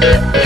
Save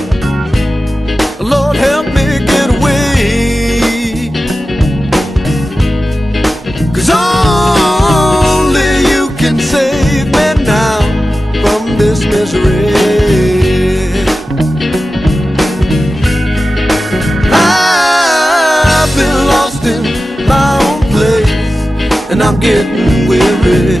and I'm getting weary.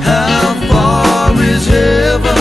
How far is heaven?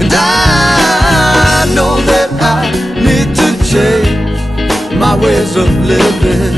And I know that I need to change my ways of living.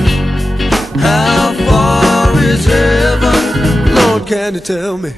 How far is heaven? Lord, can you tell me?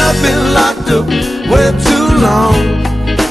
I've been locked up way too long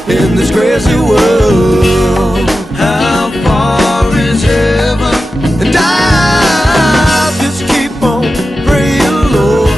in this crazy world. How far is heaven? And I'll just keep on praying, Lord,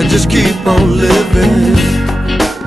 and just keep on living.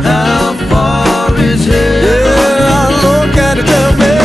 How far is heaven? Yeah, Lord, can you tell me?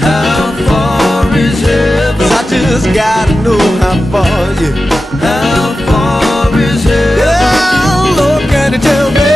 How far is I just gotta know how far, yeah. How far is heaven? Lord, can you tell me?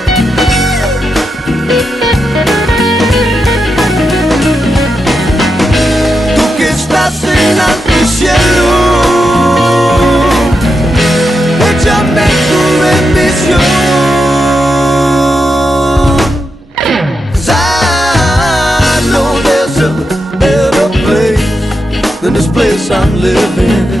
than this place I'm living.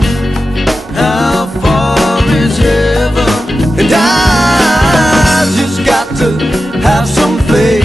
How far is heaven? And I just got to have some faith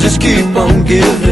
just keep on giving.